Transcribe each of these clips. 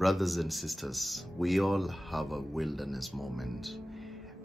Brothers and sisters, we all have a wilderness moment,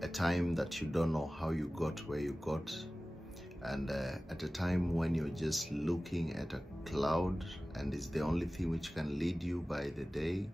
a time that you don't know how you got where you got, and uh, at a time when you're just looking at a cloud and it's the only thing which can lead you by the day,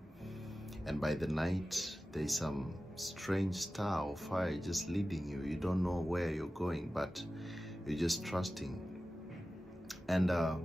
and by the night there's some strange star or fire just leading you. You don't know where you're going, but you're just trusting. And uh,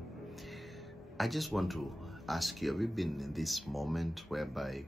I just want to ask you, have you been in this moment whereby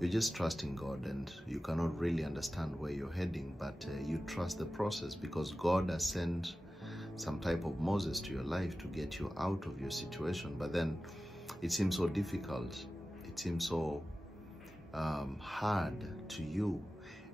you're just trusting God and you cannot really understand where you're heading, but uh, you trust the process because God has sent some type of Moses to your life to get you out of your situation. But then it seems so difficult. It seems so um, hard to you.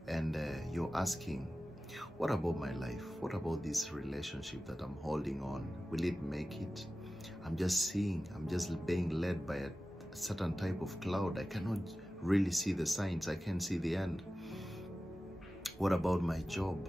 And uh, you're asking, what about my life? What about this relationship that I'm holding on? Will it make it? I'm just seeing, I'm just being led by a certain type of cloud. I cannot really see the signs. I can't see the end. What about my job?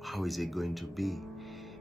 How is it going to be?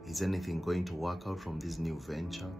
Is anything going to work out from this new venture?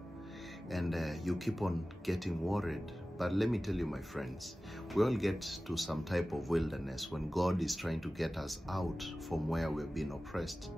And uh, you keep on getting worried. But let me tell you, my friends, we all get to some type of wilderness when God is trying to get us out from where we're being oppressed.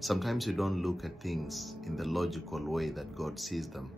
Sometimes we don't look at things in the logical way that God sees them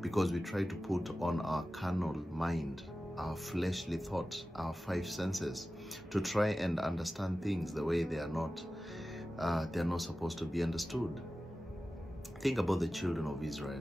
because we try to put on our carnal mind, our fleshly thought, our five senses to try and understand things the way they are not uh, they are not supposed to be understood. Think about the children of Israel.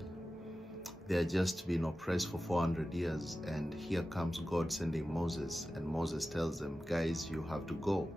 They are just been oppressed for 400 years and here comes God sending Moses and Moses tells them, guys, you have to go.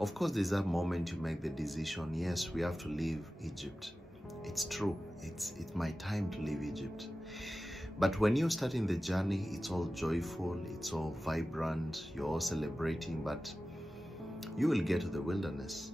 Of course, there's that moment you make the decision, yes, we have to leave Egypt. It's true. It's it's my time to leave Egypt. But when you're starting the journey, it's all joyful, it's all vibrant, you're all celebrating, but you will get to the wilderness.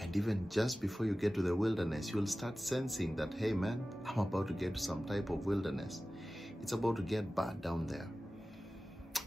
And even just before you get to the wilderness, you'll start sensing that, hey man, I'm about to get to some type of wilderness. It's about to get bad down there.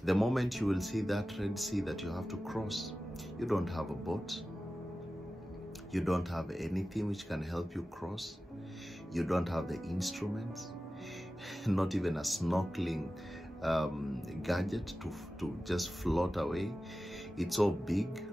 The moment you will see that Red Sea that you have to cross, you don't have a boat. You don't have anything which can help you cross. You don't have the instruments, not even a snorkeling um, gadget to, to just float away. It's all big.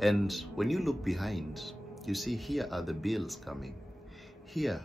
And when you look behind, you see here are the bills coming. Here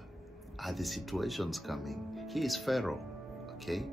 are the situations coming. Here is Pharaoh, okay?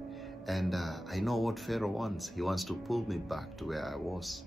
And uh, I know what Pharaoh wants. He wants to pull me back to where I was.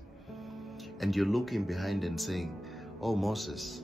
And you're looking behind and saying, Oh, Moses,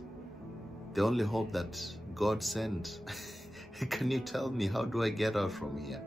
the only hope that God sent. Can you tell me how do I get out from here?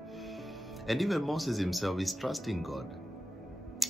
And even Moses himself is trusting God.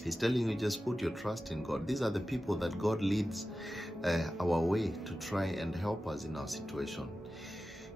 He's telling you just put your trust in God. These are the people that God leads uh, our way to try and help us in our situation.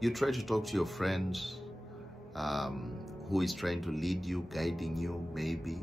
You try to talk to your friend um, who is trying to lead you, guiding you, maybe,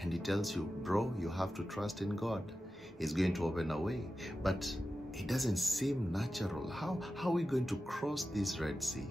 and he tells you, bro, you have to trust in God. He's going to open a way. But it doesn't seem natural. How, how are we going to cross this Red Sea?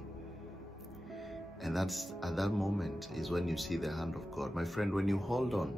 And that's at that moment is when you see the hand of God. My friend, when you hold on,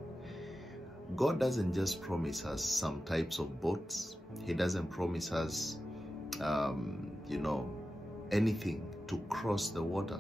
God doesn't just promise us some types of boats. He doesn't promise us, um, you know, anything to cross the water.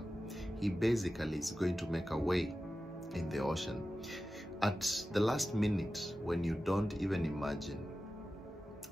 He basically is going to make a way in the ocean. At the last minute, when you don't even imagine,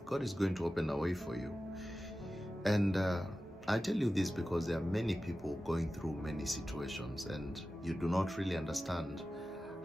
God is going to open a way for you. And uh, I tell you this because there are many people going through many situations and you do not really understand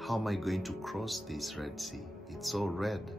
how am I going to cross this Red Sea? It's so red,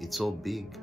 it's so big.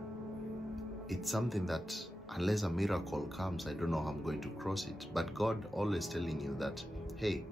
It's something that unless a miracle comes, I don't know how I'm going to cross it. But God always telling you that, hey,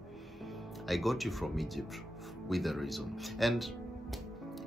I got you from Egypt with a reason. And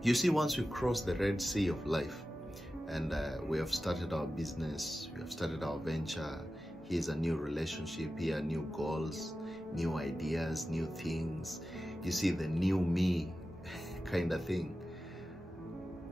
you see, once we cross the Red Sea of life, and uh, we have started our business, we have started our venture, here's a new relationship, here new goals, new ideas, new things. You see the new me kind of thing.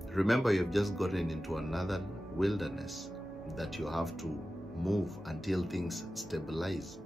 Remember, you've just gotten into another wilderness that you have to move until things stabilize.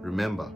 Remember,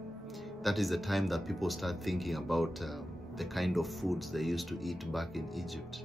that is the time that people start thinking about uh, the kind of foods they used to eat back in Egypt.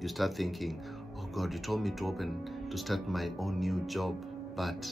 You start thinking, oh God, you told me to open, to start my own new job, but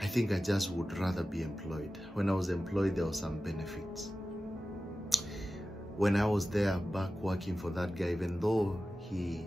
I think I just would rather be employed. When I was employed, there were some benefits. when I was there back working for that guy, even though he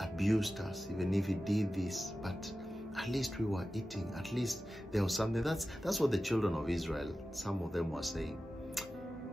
abused us, even if he did this, but at least we were eating. At least there was something. That's that's what the children of Israel, some of them were saying.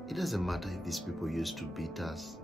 It doesn't matter if these people used to beat us,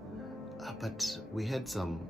uh, but we had some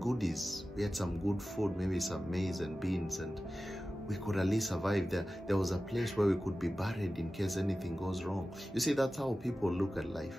goodies. We had some good food, maybe some maize and beans, and we could at least survive. There, there was a place where we could be buried in case anything goes wrong. You see, that's how people look at life.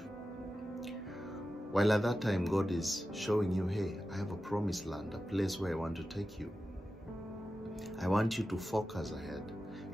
While at that time, God is showing you, hey, I have a promised land, a place where I want to take you. I want you to focus ahead.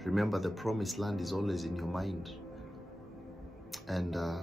Remember, the promised land is always in your mind. And uh,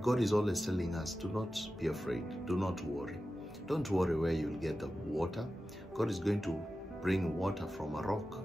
God is always telling us, do not be afraid, do not worry. Don't worry where you'll get the water. God is going to bring water from a rock.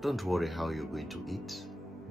Don't worry how you're going to eat.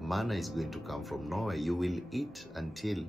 Manna is going to come from nowhere. You will eat until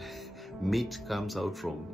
meat comes out from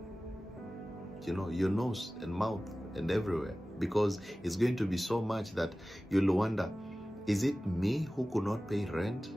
you know your nose and mouth and everywhere because it's going to be so much that you'll wonder is it me who could not pay rent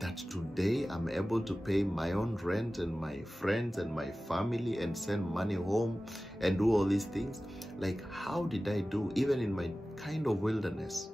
that today i'm able to pay my own rent and my friends and my family and send money home and do all these things. Like how did i do? Even in my kind of wilderness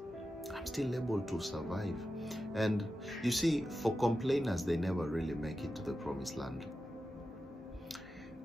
i'm still able to survive. And you see for complainers they never really make it to the promised land.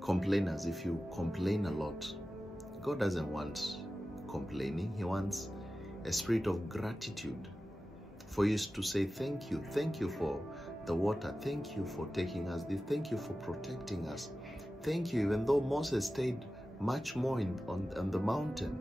Complainers, if you complain a lot, God doesn't want complaining. He wants a spirit of gratitude for you to say thank you. Thank you for the water. Thank you for taking us. Thank you for protecting us. Thank you, even though Moses stayed much more in, on, on the mountain.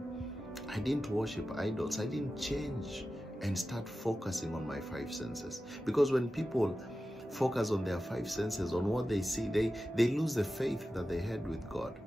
I didn't worship idols. I didn't change and start focusing on my five senses. Because when people focus on their five senses, on what they see, they, they lose the faith that they had with God.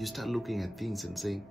You start looking at things and saying,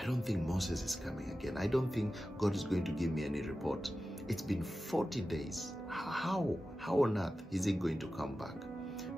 I don't think Moses is coming again. I don't think God is going to give me any report. It's been 40 days. How? How on earth is he going to come back?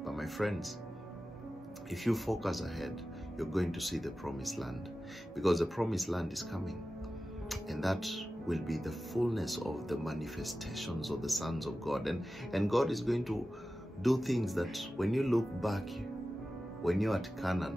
But my friends, if you focus ahead, you're going to see the promised land because the promised land is coming. And that will be the fullness of the manifestations of the sons of God. And, and God is going to do things that when you look back, when you're at Canaan,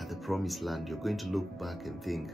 at the promised land, you're going to look back and think,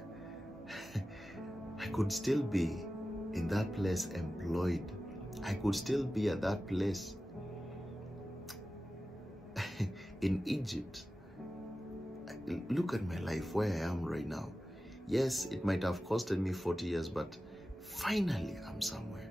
I could still be in that place employed. I could still be at that place in Egypt. Look at my life, where I am right now. Yes, it might have costed me 40 years, but finally I'm somewhere.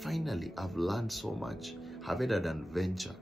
Finally, I've learned so much. I've had an adventure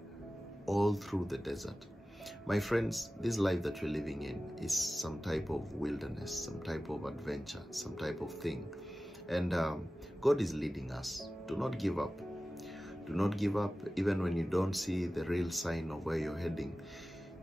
all through the desert. My friends, this life that we're living in is some type of wilderness, some type of adventure, some type of thing. And um, God is leading us. Do not give up. Do not give up even when you don't see the real sign of where you're heading.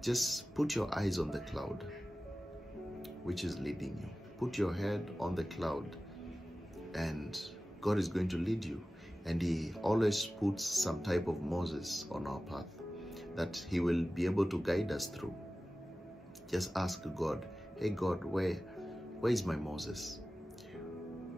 Just put your eyes on the cloud, which is leading you. Put your head on the cloud and God is going to lead you. And He always puts some type of Moses on our path that He will be able to guide us through. Just ask God, hey God, where, where is my Moses?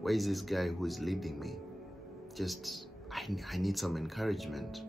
Where is this guy who is leading me? Just, I, I need some encouragement.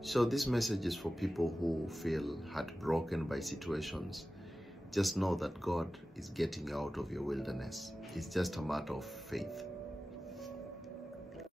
So this message is for people who feel heartbroken by situations just know that God is getting you out of your wilderness. It's just a matter of faith.